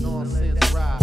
nonsense ride.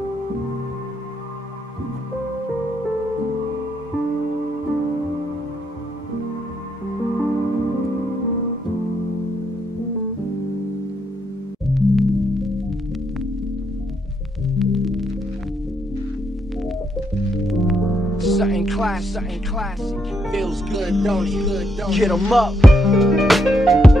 Something class, something classic. Feels good, don't it? Good, don't Get 'em up.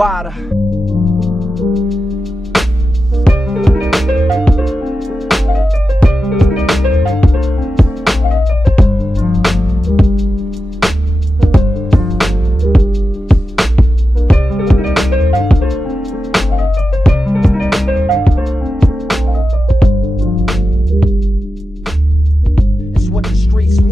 vara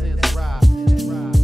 Nonsense ride.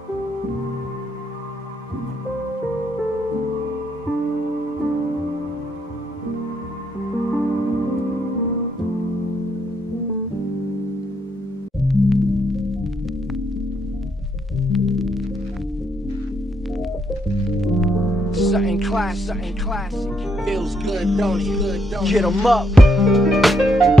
Something classic, something classic. Feels good, don't it? Good, don't Get 'em up.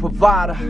Provider.